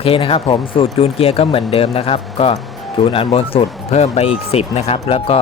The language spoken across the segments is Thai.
เคนะครับผมสูตรจูนเกียร์ก็เหมือนเดิมนะครับ ก็จูนอันบนสุดเพิ่มไปอีก 10 นะครับ แล้วก็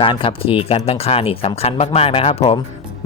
การขับขี่การตั้งค่านี่สำคัญมากๆนะครับผม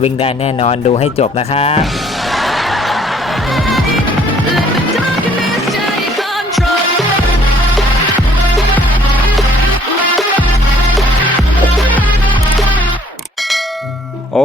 วิ่งได้แน่นอนดูให้จบนะครับ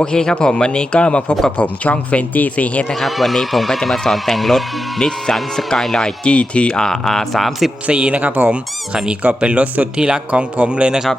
เคครับผมวันนี้ก็มาพบกับผมช่อง f e n t y CH นะครับ วันนี้ผมก็จะมาสอนแต่งรถ Nissan Skyline GTR R34 นะครับผม คันนี้ก็เป็นรถสุดที่รักของผมเลยนะครับ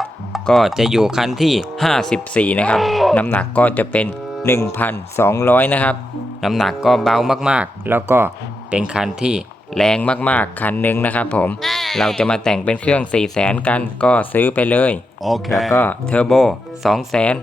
ก็จะอยู่คันที่ 54 นะครับ น้ำหนักก็จะเป็น 1,200 นะครับ น้ำหนักก็เบามากๆ แล้วก็เป็นคันที่แรงมากๆ คันหนึ่งนะครับผมเราจะมาแต่งเป็นเครื่อง 4 0 0แสนกันก็ซื้อไปเลยแล้วก็ Okay. เทอร์โบ 2 0 0แสน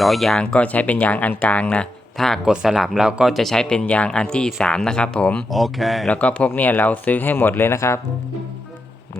ล้อยางก็ใช้เป็นยางอันกลางนะ ถ้ากดสลับเราก็จะใช้เป็นยางอันที่ 3 นะครับผม Okay. แล้วก็พวกเนี้ยเราซื้อให้หมดเลยนะครับ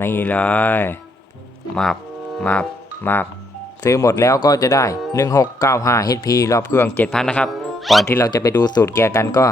นี่เลยมาบมาบมาบซื้อหมดแล้วก็จะได้ 1695 HP รอบเครื่อง 7,000 นะครับ ก่อนที่เราจะไปดูสูตรเกียร์กันก็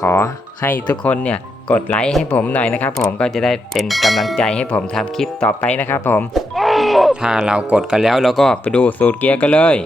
ขอให้ทุกคนเนี่ยกดไลค์ให้ผมหน่อยนะครับ ผมก็จะได้เป็นกำลังใจให้ผมทำคลิปต่อไปนะครับผม ถ้าเรากดกันแล้วเราก็ไปดูสูตรเกียร์กันเลย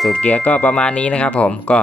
สูตรเกียร์ก็ประมาณนี้นะครับผมก็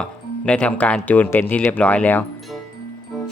ได้ทำการจูนเป็นที่เรียบร้อยแล้ว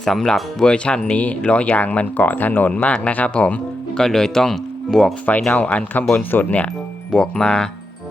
สำหรับเวอร์ชั่นนี้ล้อยางมันเกาะถนนมากนะครับผมก็เลยต้องบวกไฟแนลอันข้างบนสุดเนี่ยบวกมา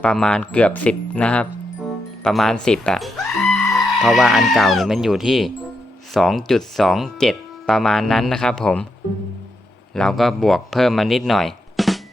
ประมาณเกือบ 10 นะครับ ประมาณ 10อะ่ะเพราะว่าอันเก่านี่มันอยู่ที่ 2.27 ประมาณนั้นนะครับผม เราก็บวกเพิ่มมานิดหน่อย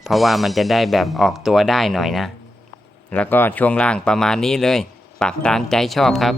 เพราะว่ามันจะได้แบบออกตัวได้หน่อยนะ แล้วก็ช่วงล่างประมาณนี้เลย ปรับตามใจชอบครับ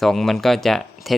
ทรงมันก็จะ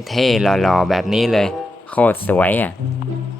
เท่ๆหล่อๆแบบนี้เลย โคตรสวยอะ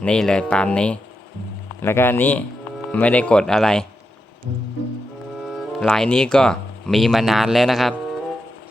นี่เลยปามนี้ แล้วก็อันนี้ไม่ได้กดอะไร ลายนี้ก็มีมานานแล้วนะครับ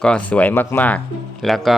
ก็สวยมากๆ แล้วก็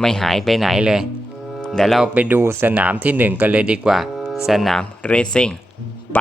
ไม่หายไปไหนเลย เดี๋ยวเราไปดูสนามที่หนึ่งกันเลยดีกว่า สนามเรซซิ่งไป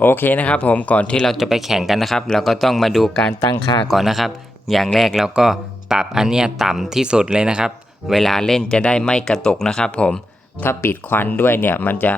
โอเคนะครับผมก่อนที่เราจะไปแข่งกันนะครับ เราก็ต้องมาดูการตั้งค่าก่อนนะครับ อย่างแรกเราก็ปรับอันเนี้ยต่ำที่สุดเลยนะครับ เวลาเล่นจะได้ไม่กระตุกนะครับผมถ้าปิดควันด้วยเนี่ยมันจะ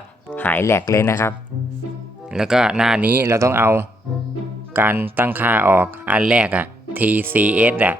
หายแหลกเลยนะครับ แล้วก็หน้านี้เราต้องเอาการตั้งค่าออกอันแรกอะ TCS อะ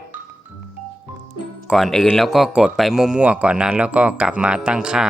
ก่อนอื่นแล้วก็กดไปมั่วๆก่อนนั้นแล้วก็กลับมาตั้งค่า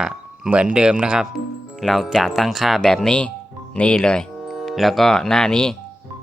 เหมือนเดิมนะครับ เราจะตั้งค่าแบบนี้นี่เลย แล้วก็หน้านี้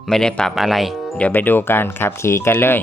ไม่ได้ปรับอะไร เดี๋ยวไปดูการขับขี่กันเลย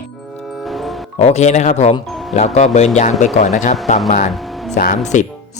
โอเคนะครับผมเราก็เบิร์นยางไปก่อนนะครับ ประมาณ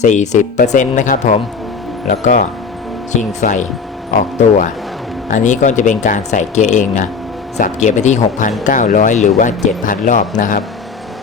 30-40%นะครับผม แล้วก็ชิงไฟออกตัว อันนี้ก็จะเป็นการใส่เกียร์เองนะสับเกียร์ไปที่ 6,900 หรือว่า 7,000 รอบนะครับ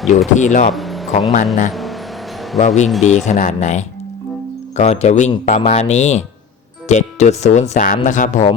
อยู่ที่รอบของมันนะ ว่าวิ่งดีขนาดไหน ก็จะวิ่งประมาณนี้ 7.03 นะครับผม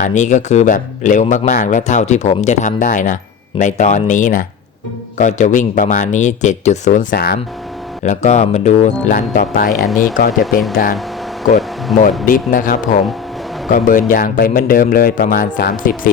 อันนี้ก็คือแบบเร็วมากๆ และเท่าที่ผมจะทำได้นะ ในตอนนี้นะ ก็จะวิ่งประมาณนี้ 7.03 แล้วก็มาดูรันต่อไป อันนี้ก็จะเป็นการกดโหมดดิฟนะครับผม ก็เบิร์นยางไปเหมือนเดิมเลยประมาณ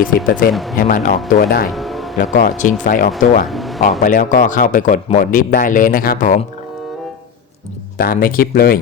30-40%ให้มันออกตัวได้ แล้วก็ชิงไฟออกตัว ออกไปแล้วก็เข้าไปกดโหมดดิฟได้เลยนะครับผม ตามในคลิปเลย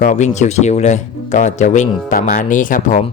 ก็วิ่งชิวๆเลย ก็จะวิ่งประมาณนี้ครับผม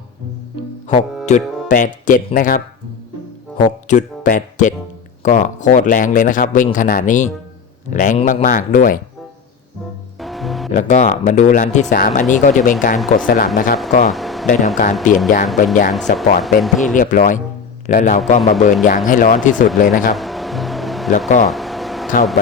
6.87 นะครับ 6.87 ก็โคตรแรงเลยนะครับ วิ่งขนาดนี้ แรงมากๆด้วย แล้วก็มาดูรันที่ 3 อันนี้ก็จะเป็นการกดสลับนะครับ ก็ได้ทำการเปลี่ยนยางเป็นยางสปอร์ตเป็นที่เรียบร้อย แล้วเราก็มาเบิร์นยางให้ร้อนที่สุดเลยนะครับ แล้วก็เข้าไป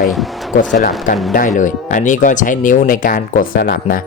กดสลับกันได้เลย อันนี้ก็ใช้นิ้วในการกดสลับนะ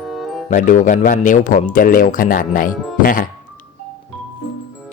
มาดูกันว่านิ้วผมจะเร็วขนาดไหน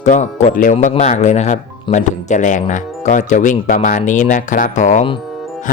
ก็กดเร็วมากๆเลยนะครับ มันถึงจะแรงนะ ก็จะวิ่งประมาณนี้นะครับผม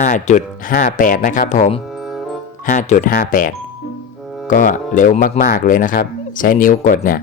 5.58 นะครับผม 5.58 ก็เร็วมากๆเลยนะครับ ใช้นิ้วกดเนี่ย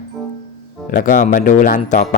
แล้วก็มาดูรันต่อไป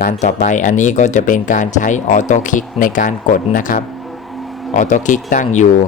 รันต่อไปอันนี้ก็จะเป็นการใช้ออโต้คลิกในการกดนะครับ ออโต้คลิกตั้งอยู่ 81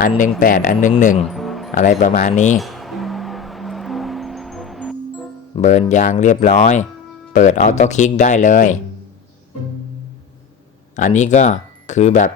อันหนึ่ง8 อันหนึ่ง1อะไรประมาณนี้ เบิร์นยางเรียบร้อย เปิดออโต้คลิกได้เลย อันนี้ก็คือแบบ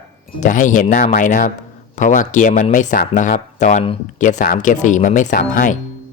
จะให้เห็นหน้าไม้นะครับ เพราะว่าเกียร์มันไม่สับนะครับ ตอนเกียร์ 3 เกียร์ 4 มันไม่สับให้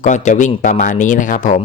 ก็จะวิ่งประมาณนี้นะครับผม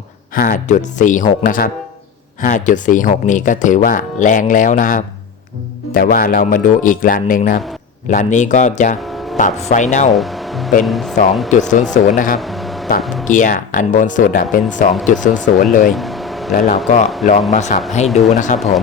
5.46 นะครับ 5.46 นี่ก็ถือว่าแรงแล้วนะครับ แต่ว่าเรามาดูอีกรันหนึ่งนะครับ รันนี้ก็จะปรับไฟแนลเป็น 2.00 นะครับ ปรับเกียร์อันบนสุดอะเป็น 2.00 เลย แล้วเราก็ลองมาขับให้ดูนะครับผม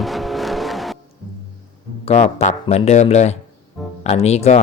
ก็ปรับเหมือนเดิมเลย อันนี้ก็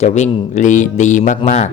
จะวิ่งรีดีมาก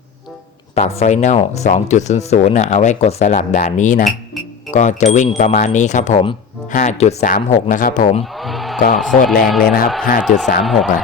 ๆ ปรับไฟแนล2.00นะเอาไว้กดสลับด่านนี้นะ ก็จะวิ่งประมาณนี้ครับผม 5.36 นะครับผม ก็โคตรแรงเลยนะครับ 5.36 อะ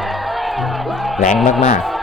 แรงมากๆ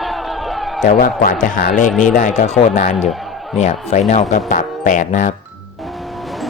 แต่ว่ากว่าจะหาเลขนี้ได้ก็โคตรนานอยู่ เนี่ยไฟแนลก็ปรับ 8 นะครับ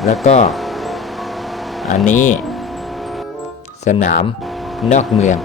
แล้วก็ อันนี้ สนามนอกเมือง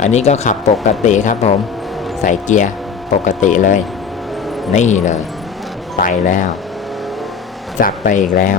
อันนี้ก็ขับปกติครับผม ใส่เกียร์ปกติเลย นี่เลย ไปแล้ว จับไปอีกแล้ว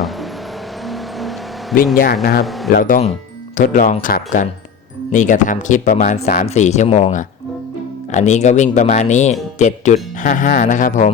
วิ่งยากนะครับ เราต้องทดลองขับกัน นี่ก็ทำคลิปประมาณ 3-4 ชั่วโมงอะ่ะ อันนี้ก็วิ่งประมาณนี้ 7.55 นะครับผม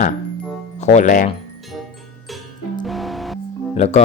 7.55 โคตรแรง แล้วก็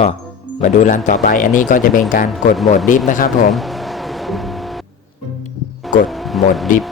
มาดูรันต่อไป อันนี้ก็จะเป็นการกดโหมดดิฟนะครับผม กดโหมดดิฟ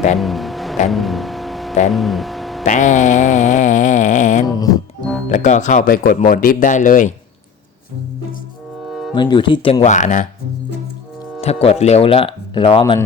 แปนแปนแปนแปนแล้วก็เข้าไปกดโหมดดิฟได้เลย มันอยู่ที่จังหวะนะ ถ้ากดเร็วแล้วล้อมัน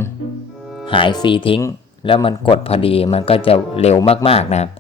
หายฟรีทิ้ง แล้วมันกดพอดีมันก็จะเร็วมากๆนะครับ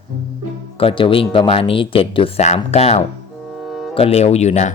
ก็จะวิ่งประมาณนี้ 7.39 ก็เร็วอยู่นะ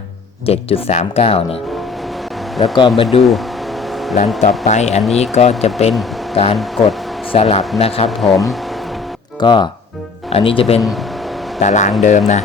7.39 เนี่ย แล้วก็มาดูรันต่อไปอันนี้ก็จะเป็นการกดสลับนะครับผม ก็อันนี้จะเป็นตารางเดิมนะ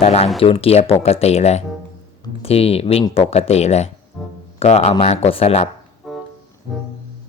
ตารางจูนเกียร์ปกติเลย ที่วิ่งปกติเลย ก็เอามากดสลับ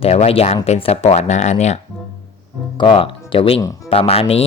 แต่ว่ายางเป็นสปอร์ตนะอันเนี้ย ก็จะวิ่งประมาณนี้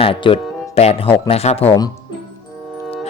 5.86 นะครับผม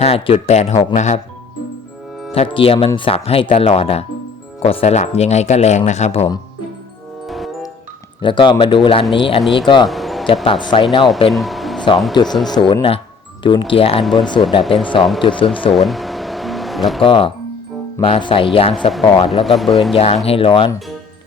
5.86 นะครับ ถ้าเกียร์มันสับให้ตลอดอะ กดสลับยังไงก็แรงนะครับผม แล้วก็มาดูรันนี้อันนี้ก็จะปรับไฟแนลเป็น 2.00 นะ จูนเกียร์อันบนสุดอะเป็น 2.00 แล้วก็ มาใส่ยางสปอร์ตแล้วก็เบิร์นยางให้ร้อน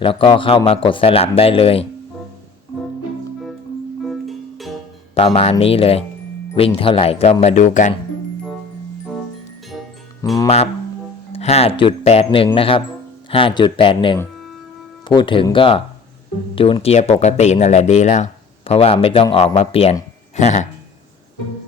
แล้วก็เข้ามากดสลับได้เลย ประมาณนี้เลย วิ่งเท่าไหร่ก็มาดูกัน มับ 5.81 นะครับ 5.81 พูดถึงก็จูนเกียร์ปกตินั่นแหละดีแล้ว เพราะว่าไม่ต้องออกมาเปลี่ยน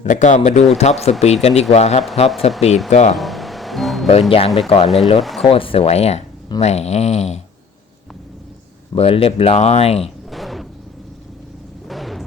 แล้วก็มาดูท็อปสปีดกันดีกว่าครับท็อปสปีดก็ เบิร์นยางไปก่อนเลยรถโคตรสวยอะแหมเบิร์นเรียบร้อย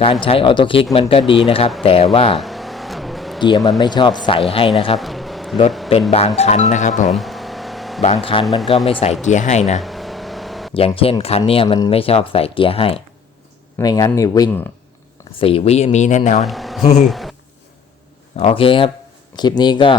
การใช้ออโต้คลิกมันก็ดีนะครับ แต่ว่าเกียร์มันไม่ชอบใส่ให้นะครับ รถเป็นบางคันนะครับผม บางคันมันก็ไม่ใส่เกียร์ให้นะ อย่างเช่นคันเนี้ยมันไม่ชอบใส่เกียร์ให้ ไม่งั้นนี่วิ่งสี่วิมีแน่นอน โอเคครับ คลิปนี้ก็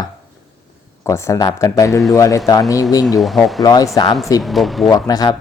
กดสลับกันไปรัวๆเลยตอนนี้วิ่งอยู่ 630 บวกบวกนะครับ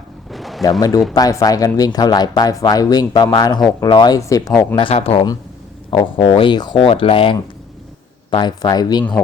เดี๋ยวมาดูป้ายไฟกันวิ่งเท่าไหร่ป้ายไฟวิ่งประมาณ 616 นะครับผม โอ้โหโคตรแรง ป้ายไฟวิ่ง 616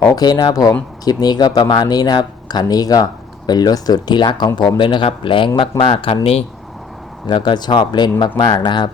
โอเคนะครับผม คลิปนี้ก็ประมาณนี้นะครับ คันนี้ก็เป็นรถสุดที่รักของผมเลยนะครับ แรงมาก ๆ คันนี้ แล้วก็ชอบเล่นมาก ๆ นะครับ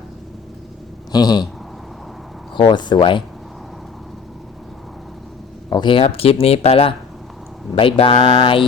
ฮโคตรสวย โอเคครับ คลิปนี้ไปละบายบาย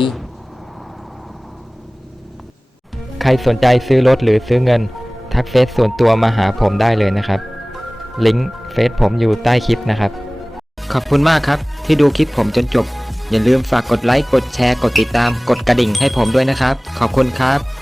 ใครสนใจซื้อรถหรือซื้อเงิน ทักเฟซส่วนตัวมาหาผมได้เลยนะครับ ลิงก์เฟซผมอยู่ใต้คลิปนะครับ ขอบคุณมากครับ ที่ดูคลิปผมจนจบ อย่าลืมฝากกดไลค์ กดแชร์ กดติดตาม กดกระดิ่งให้ผมด้วยนะครับ ขอบคุณครับ